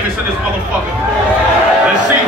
privates in this motherfucker. Let's see.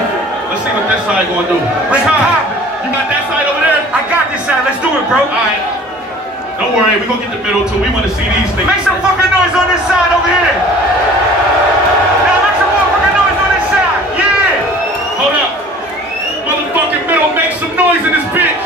Let's see what this side gonna do. Let's you got that side over there? I got this side. Let's do it, bro. Alright. Don't worry, we gonna get the middle too. We wanna see these things. Make some fucking noise on this side over here. Now make some motherfucking noise on this side. Yeah. Hold up. Motherfucking middle, make some noise in this bitch.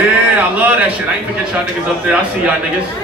Yeah, I love that shit. I ain't forget y'all niggas up there. I see y'all niggas.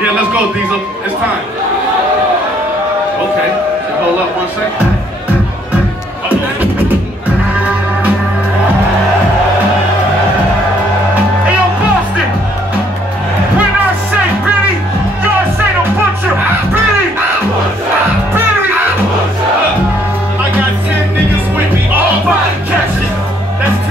Yeah, let's go, Diesel. It's time. Okay. Hold up one second.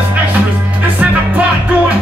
Us extras. It's in the pot doing.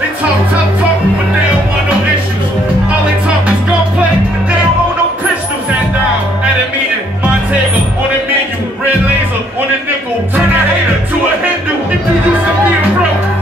They talk tough talk, but they don't want no issues. All they talk is gunplay, but they don't own no pistols. Sat down at a meeting, Montego on the menu, red laser on the nickel. Turn a hater to a Hindu. If you used to be a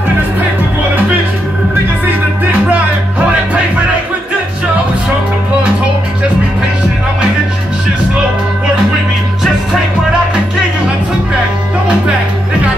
then this paper gonna fit you. Niggas either dick riding or they pay for their credential. I was young, the plug told me just be patient. I'ma hit you, shit slow, work with me. Just take what I can give you. I took that, double back, they got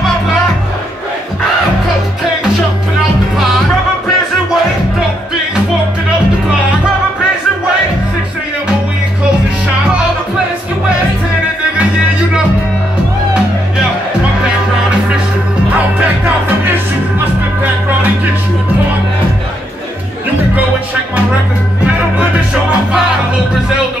Griselda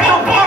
I don't.